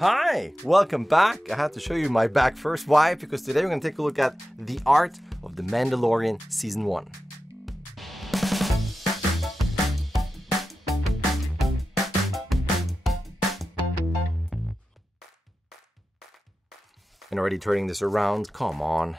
Hi, welcome back. I had to show you my back first. Why? Because today we're to take a look at the art of The Mandalorian Season 1. And already turning this around, come on.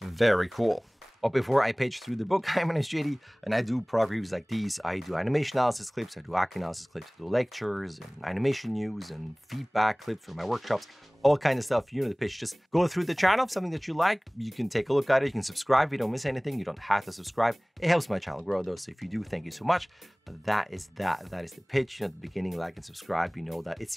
Very cool. But before I page through the book, I'm an JD, and I do product reviews like these. I do animation analysis clips, I do acting analysis clips, I do lectures and animation news and feedback clips for my workshops, all kind of stuff. You know the pitch. Just go through the channel, something that you like, you can take a look at it. You can subscribe you don't miss anything. You don't have to subscribe. It helps my channel grow though. So if you do, thank you so much. But that is that. That is the pitch. You know, at the beginning, like and subscribe. You know that it's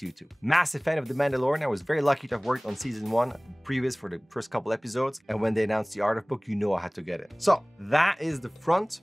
YouTube. Massive fan of The Mandalorian. I was very lucky to have worked on season one previs for the first couple episodes. And when they announced the art of book, you know I had to get it. So that is the front.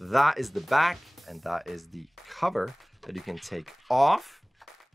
That is the back. And that is the cover that you can take off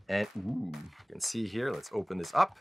and ooh, you can see here, let's open this up.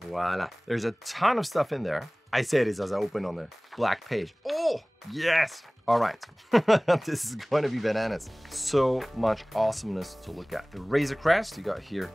Voila. There's a ton of stuff in there. I say this as I open on the black page. Oh, yes. All right. this is going to be bananas. So much awesomeness to look at. The Razor Crest, you got here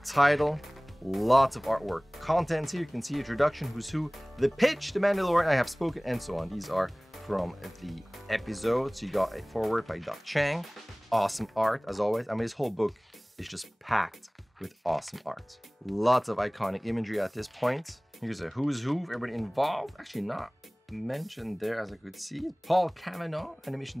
title, lots of artwork. Contents here, you can see introduction, who's who, the pitch, the Mandalorian, I have spoken, and so on. These are from the episodes. You got a forward by Doug Chiang. awesome art as always. I mean, this whole book is just packed with awesome art. Lots of iconic imagery at this point. Here's a who's who, everybody involved. Actually not mentioned there as I could see. Paul Kavanaugh, animation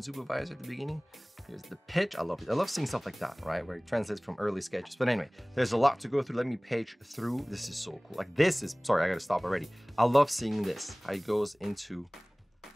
supervisor at the beginning. Here's the pitch. I love it. I love seeing stuff like that, right? Where it translates from early sketches. But anyway, there's a lot to go through. Let me page through. This is so cool. Like this is, sorry, I gotta stop already. I love seeing this. How it goes into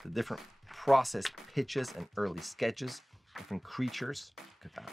the different process pitches and early sketches different creatures. Look at that.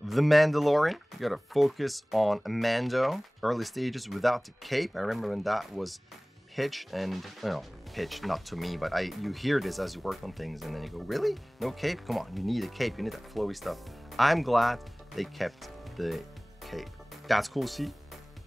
The Mandalorian, you gotta focus on Mando, early stages without the cape. I remember when that was pitched and, you know, pitched, not to me, but I you hear this as you work on things and then you go, really? No cape? Come on, you need a cape, you need that flowy stuff. I'm glad they kept the cape. That's cool to see.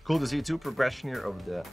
Cool to see too, progression here of the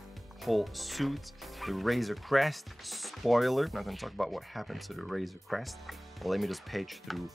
whole suit, the Razor Crest. Spoiler, I'm not gonna talk about what happened to the Razor Crest. Well, let me just page through.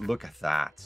Look at that.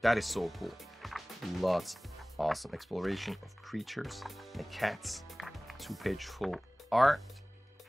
That is so cool. Lots awesome exploration of creatures and cats. Two page full art.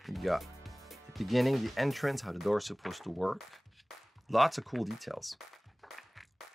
You got the beginning, the entrance, how the door is supposed to work. Lots of cool details.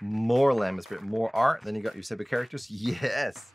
More Lambeth more art. Then you got your separate characters. Yes.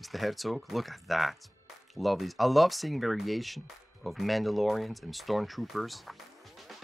Mr. Herzog. Look at that. Love these. I love seeing variation of Mandalorians and Stormtroopers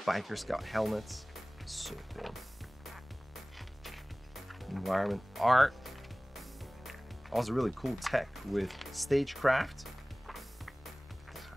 biker scout helmets. So cool. Environment art. Also really cool tech with stagecraft.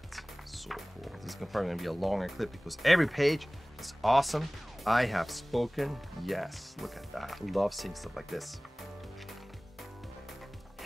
That's so cool. This is probably gonna be a longer clip because every page is awesome. I have spoken. Yes, look at that. Love seeing stuff like this.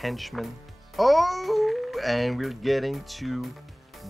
Henchman. Oh, and we're getting to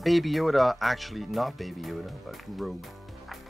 Baby Yoda. Actually, not Baby Yoda, but Grogu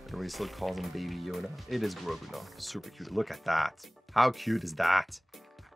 Everybody still calls him Baby Yoda. It is Grogu though. Super cute. Look at that. How cute is that?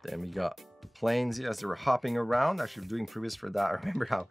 Then we got the planes as they were hopping around. Actually, doing previs for that. I remember how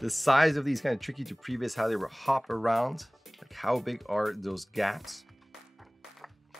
the size of these kind of tricky to previs, how they were hop around. Like how big are those gaps?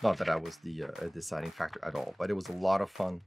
Not that that was the uh, deciding factor at all, but it was a lot of fun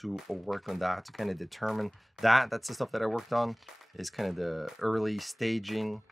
to work on that, to kind of determine that. That's the stuff that I worked on, is kind of the early staging,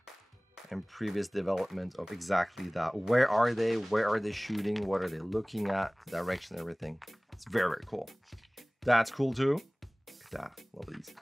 and previs development of exactly that. Where are they? Where are they shooting? What are they looking at? The direction, everything. It's very, very cool. That's cool too. Look at that. Love these.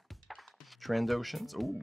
Trandoshans. Ooh.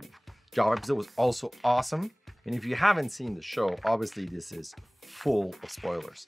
Jawa episode was also awesome. And if you haven't seen the show, obviously this is full of spoilers.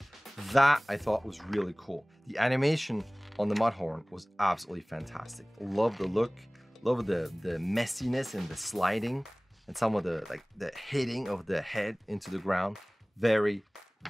That I thought was really cool. The animation on the Mudhorn was absolutely fantastic. Love the look, love the, the messiness and the sliding and some of the like the hitting of the head into the ground. Very,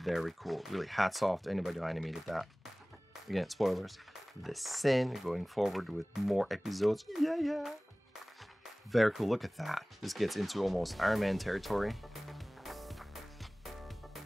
very cool. Really hats off to anybody who animated that. Again, spoilers. The Sin going forward with more episodes. Yeah, yeah. Very cool. Look at that. This gets into almost Iron Man territory.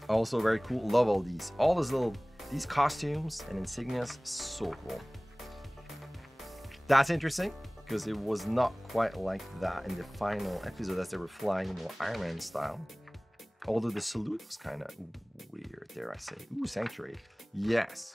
Also very cool. Love all these. All these little these costumes and insignias. So cool. That's interesting because it was not quite like that in the final episode as they were flying more Iron Man style. Although the salute was kind of weird, dare I say. Ooh, Sanctuary. Yes.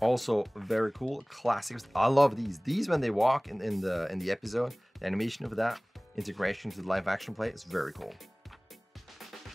Also very cool, classics. I love these. These when they walk in, in the in the episode, the animation of that integration to the live action play is very cool.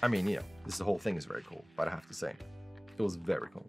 I mean, you know, this whole thing is very cool, but I have to say, it was very cool.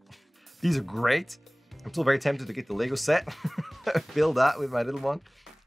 These are great. I'm still very tempted to get the Lego set, build that with my little one.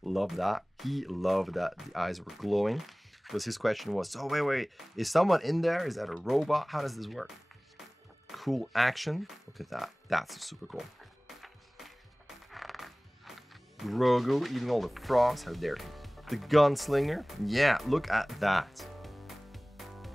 Love that. He loved that the eyes were glowing. Because his question was, so wait, wait, is someone in there? Is that a robot? How does this work? Cool action. Look at that. That's super cool. Grogu eating all the frogs. How dare he? The gunslinger. Yeah, look at that.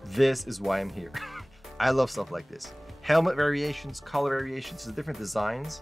This is why I'm here. I love stuff like this. Helmet variations, color variations, the different designs.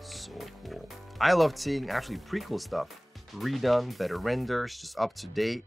So cool. I loved seeing actually prequel stuff. Redone, better renders, just up to date.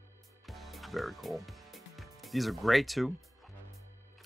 Very cool. These are great too.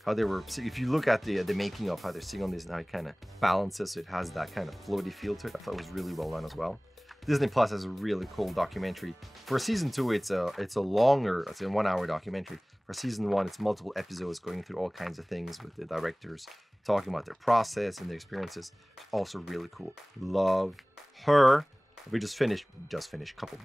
How they were, if you look at the uh, the making of how they're sitting on this and how it kind of balances, so it has that kind of floaty feel to it. I thought it was really well done as well. Disney Plus has a really cool documentary. For season two, it's a it's a longer, it's a one hour documentary. For season one, it's multiple episodes going through all kinds of things with the directors, talking about their process and their experiences. Also really cool. Love her. We just finished, just finished a couple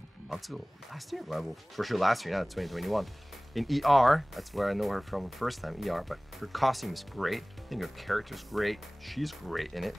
months ago, last year. Well, for sure last year, now 2021. In ER, that's where I know her from the first time, ER, but her costume is great. I think her character's great. She's great in it.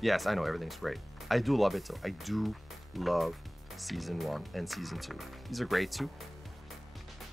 Yes, I know everything's great. I do love it though. I do love season one and season two. These are great too.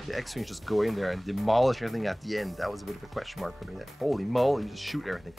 The X-Wings just go in there and demolish everything at the end. That was a bit of a question mark for me. Holy moly, you just shoot everything.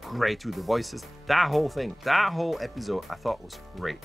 Great too, the voices. That whole thing, that whole episode I thought was great.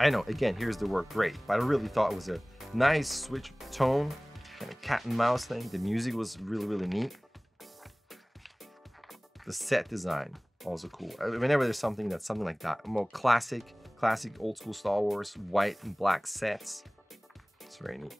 I know, again, here's the word great, but I really thought it was a nice switch of tone, kind of cat and mouse thing. The music was really, really neat. The set design, also cool. Whenever there's something that's something like that, more classic, classic old school Star Wars, white and black sets. It's very neat.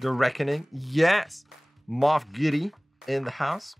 The Reckoning, yes. Moff Gideon in the house.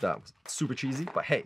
That was super cheesy, but hey,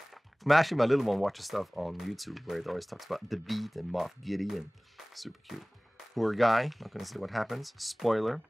actually my little one watches stuff on YouTube where it always talks about the beat and Moff and Super cute. Poor guy, not gonna say what happens. Spoiler.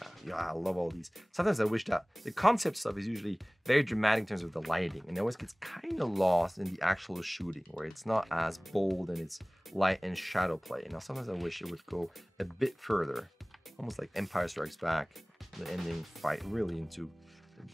Uh, yeah, I love all these. Sometimes I wish that the concept stuff is usually very dramatic in terms of the lighting, and it always gets kind of lost in the actual shooting, where it's not as bold in its light and shadow play. Now, sometimes I wish it would go a bit further, almost like Empire Strikes Back, the ending fight really into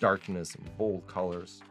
darkness and bold colors.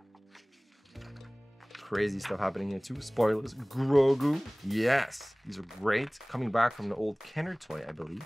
Crazy stuff happening here too. Spoilers. Grogu. Yes, these are great. Coming back from the old Kenner toy, I believe.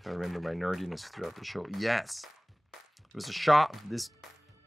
If I remember my nerdiness throughout the show. Yes. There was a shot of this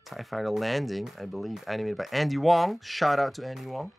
TIE fighter landing, I believe, animated by Andy Wong. Shout out to Andy Wong.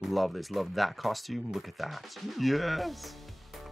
Love this. Love that costume. Look at that. Yes.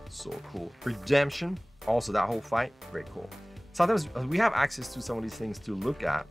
So cool. Redemption. Also, that whole fight. Very cool. Sometimes we have access to some of these things to look at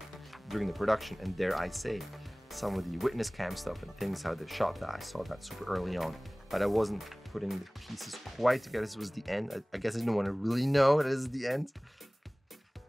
during the production, and dare I say, some of the witness cam stuff and things how they shot that. I saw that super early on, but I wasn't putting the pieces quite together. This was the end. I, I guess I didn't want to really know it is the end,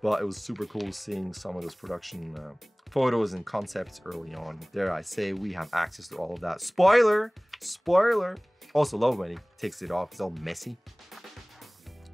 but it was super cool seeing some of those production uh, photos and concepts early on. Dare I say, we have access to all of that. Spoiler, spoiler. Also love when he takes it off. It's all messy.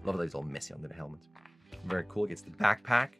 Love that it's all messy under the helmet. Very cool. Gets the backpack.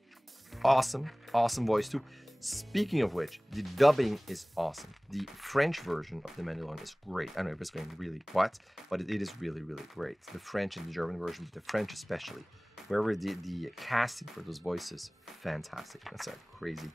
Awesome. Awesome voice too. Speaking of which, the dubbing is awesome. The French version of The Mandalorian is great. I don't know if it's going really what, but it, it is really, really great. The French and the German version, the French especially. Wherever the, the casting for those voices, fantastic. That's a crazy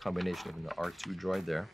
combination of an R2 droid there.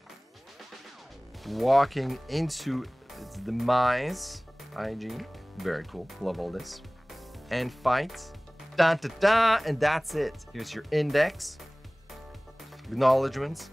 Walking into its demise, IG. Very cool. Love all this. And fight. Da da da. And that's it. Here's your index acknowledgements.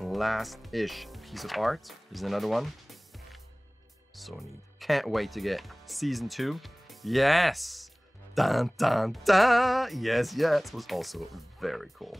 Last-ish piece of art. Here's another one. So neat. Can't wait to get season two. Yes! Dun dun dun! Yes, yes. Was also very cool.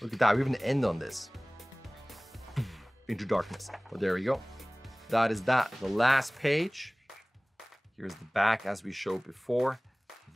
Look at that. We have an end on this. Into darkness. But there we go. That is that. The last page. Here's the back as we showed before.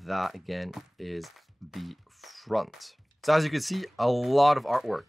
That again is the front. So as you can see, a lot of artwork.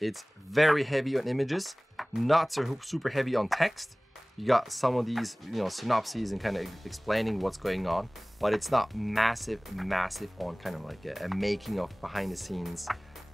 It's very heavy on images, not so super heavy on text. You got some of these, you know, synopses and kind of explaining what's going on, but it's not massive, massive on kind of like a, a making of behind the scenes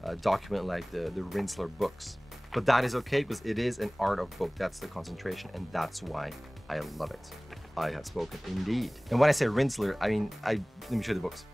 uh, document like the, the Rinzler books. But that is okay because it is an art of book. That's the concentration and that's why I love it. I have spoken indeed. And when I say Rinzler, I mean, I let me show you the books.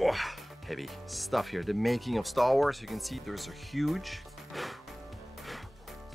Oh, heavy stuff here. The making of Star Wars. You can see there's a huge.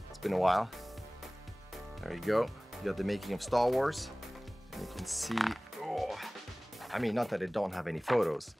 It's been a while. There you go. You got the making of Star Wars. And you can see, oh, I mean, not that I don't have any photos,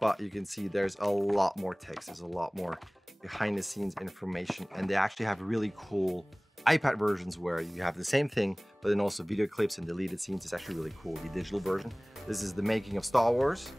but you can see there's a lot more text. There's a lot more behind the scenes information. And they actually have really cool iPad versions where you have the same thing, but then also video clips and deleted scenes. It's actually really cool, the digital version. This is the making of Star Wars,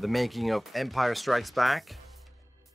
the making of Empire Strikes Back,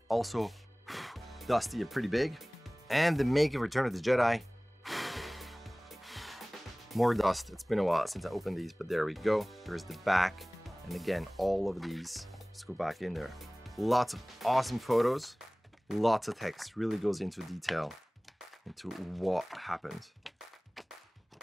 also dusty and pretty big, and the making of Return of the Jedi. More dust. It's been a while since I opened these, but there we go. There's the back. And again, all of these, let's go back in there. Lots of awesome photos, lots of text, really goes into detail into what happened.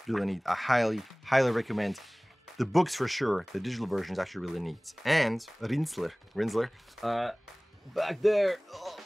Really neat. I highly, highly recommend the books for sure. The digital version is actually really neat. And Rinzler, Rinzler, uh, back there. Oh,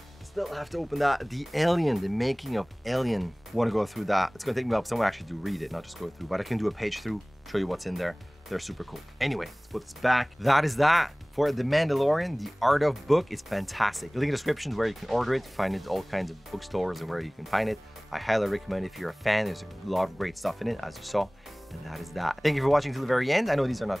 still have to open that. The Alien, the making of Alien. Want to go through that? It's gonna take me up. Someone actually do read it, not just go through. But I can do a page through, show you what's in there. They're super cool. Anyway, let's put this back. That is that. For The Mandalorian, The Art of Book is fantastic. Link in the description where you can order it. Find it all kinds of bookstores and where you can find it. I highly recommend if you're a fan. There's a lot of great stuff in it, as you saw. And that is that. Thank you for watching till the very end. I know these are not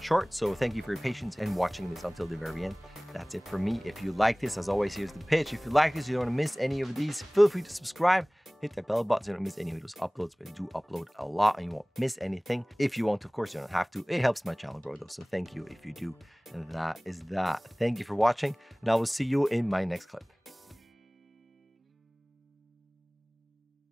short, so thank you for your patience and watching this until the very end. That's it for me. If you like this, as always, here's the pitch. If you like this, you don't want to miss any of these, feel free to subscribe hit that bell button so you don't miss any of those uploads. I do upload a lot and you won't miss anything. If you want, of course, you don't have to. It helps my channel grow though. So thank you if you do. And that is that. Thank you for watching and I will see you in my next clip.